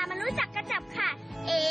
ามารู้จักกระจับค่ะ เอ๋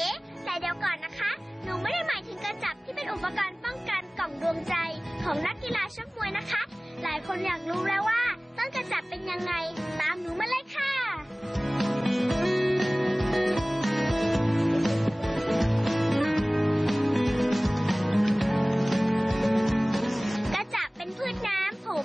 แต่เดี๋ยวก่อนนะคะ หนูไม่ได้หมายถึงกระจับที่เป็นอุปกรณ์ป้องกันกล่องดวงใจของนักกีฬาชกมวยนะคะ หลายคนอยากรู้แล้วว่าต้นกระจับเป็นยังไง ตามหนูมาเลยค่ะ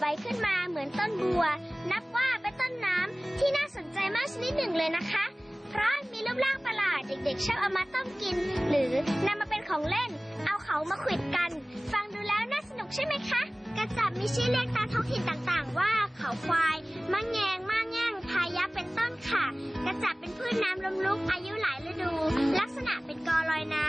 ใบขึ้นมาเหมือนต้นบัว นับว่าเป็นต้นน้ำที่น่าสนใจมากชนิดหนึ่งเลยนะคะ เพราะ รูปร่างประหลาดเด็กๆชอบเอามาต้มกิน หรือนำมาเป็นของเล่น เอาเขามาขวิดกัน ฟังดูแล้วน่าสนุกใช่ไหมคะ กระจับมีชื่อเรียกตามท้องถิ่นต่างๆ ว่าเขาควายมะแงงม่าแง่งพายัเป็นต้นค่ะ กระจับเป็นพืชน้ำลมลุกอายุหลายฤดู ลักษณะเป็นกอลอยน้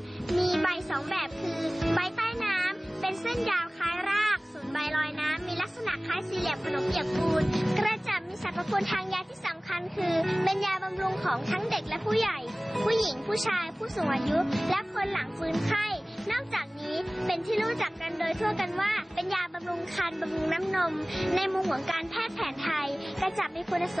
ำมีใบสองแบบคือใบใต้น้ำเป็นเส้นยาวคล้ายรากส่วนใบลอยน้ำมีลักษณะคล้ายสี่เหลี่ยมขนมเปียกปูนกระจับมีสรรพคุณทางยาที่สำคั ญคือ เป็นยาบำรุงของทั้งเด็กและผู้ใหญ่ ผู้หญิงผู้ชาย ผู้สูงอายุ และคนหลังฟื้นไข้ นอกจากนี้เป็นที่รู้จักกันโดยทั่วกันว่า เป็นยาบำรุงคันบำรุงน้ำนม ในมุมของการแพทย์แผนไทย กระจับมีคุณส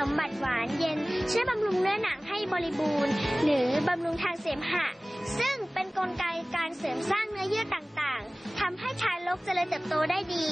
มบัติหวานเย็นช่วยบำรุงเนื้อหนังให้บริบูรณ์ หรือบำรุงทางเสมหะ ซึ่งเป็นกลไกการเสริมสร้างเนื้อเยื่อต่างๆทำให้ทารกเจริญเติบโตได้ดี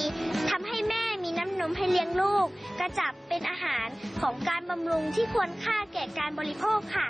ทำให้ ระจับเป็นอาหารของการบำรุงที่ควรค่าแก่การบริโภคค่ะ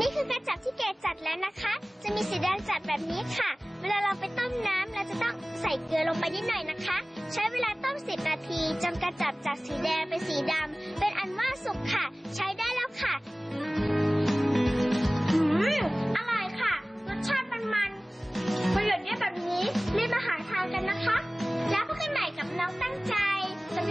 นี่คือกระจับที่แกจัดแล้วนะคะ จะมีสีแดงจัดแบบนี้ค่ะ เวลาเราไปต้มน้ำเราจะต้องใส่เกลือลงไปนิดหน่อยนะคะ ใช้เวลาต้ม 10 นาทีจนกระจับจากสีแดงเป็นสีดำเป็นอันว่าสุกค่ะใช้ได้แล้วค่ะ